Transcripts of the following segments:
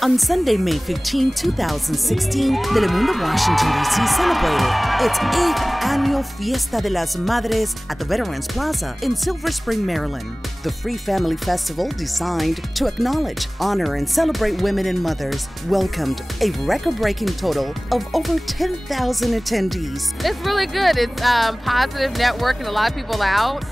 On Sunday, May 15, 2016, Telemundo, Washington, D.C. celebrated its eighth annual Fiesta de las Madres at the Veterans Plaza in Silver Spring, Maryland. The free family festival, designed to acknowledge, honor, and celebrate women and mothers, welcomed a record breaking total of over 10,000 attendees. It's really good. It's um, positive networking, a lot of people out.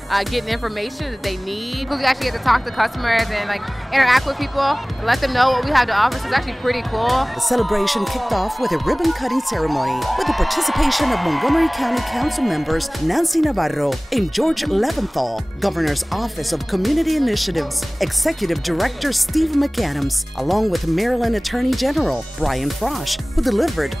Uh, getting information that they need. We actually get to talk to customers and like interact with people, let them know what we have to offer. So it's actually pretty cool. The celebration kicked off with a ribbon cutting ceremony with the participation of Montgomery County Council members Nancy Navarro and George Leventhal, Governor's Office of Community Initiatives, Executive Director Steve McAdams, along with Maryland Attorney General Brian Frosh, who delivered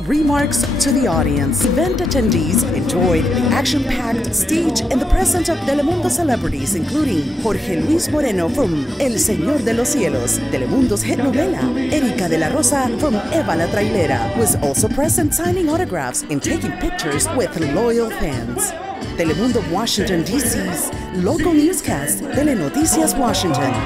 remarks to the audience. Event attendees enjoyed the action packed stage and the presence of Telemundo Celebrities, including Jorge Luis Moreno from El Señor de los Cielos, Telemundo's hit novela, Erika de la Rosa from Eva la Trailera, was also present signing autographs and taking pictures with loyal fans. Telemundo Washington, D.C.'s local newscast, Telenoticias Washington,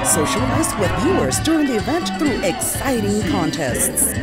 socialized with viewers during the event through exciting contests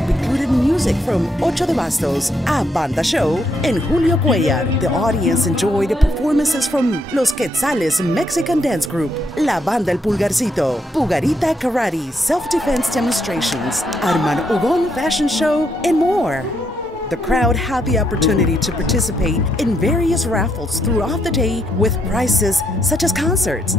lineup included music from Ocho de Bastos, A Banda Show, and Julio Cuellar. The audience enjoyed performances from Los Quetzales Mexican dance group, La Banda El Pulgarcito, Pugarita Karate self-defense demonstrations, Arman Ugon fashion show, and more. The crowd had the opportunity to participate in various raffles throughout the day with prizes such as concerts,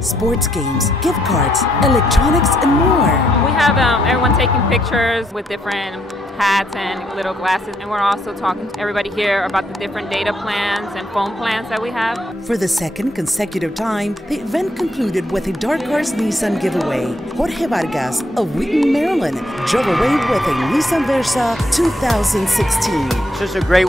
sports games, gift cards, electronics, and more. We have um, everyone taking pictures with different hats and little glasses. And we're also talking to everybody here about the different data plans and phone plans that we have. For the second consecutive time, the event concluded with a DARCARS Nissan giveaway. Jorge Vargas of Wheaton, Maryland, drove away with a Nissan Versa 2016. It's just a great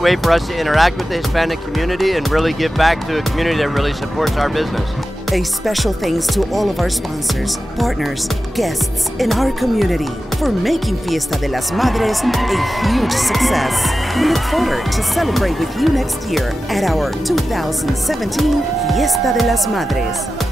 way for us to interact with the Hispanic community and really give back to a community that really supports our business. A special thanks to all of our sponsors, partners, guests, and our community for making Fiesta de las Madres a huge success. We look forward to celebrate with you next year at our 2017 Fiesta de las Madres.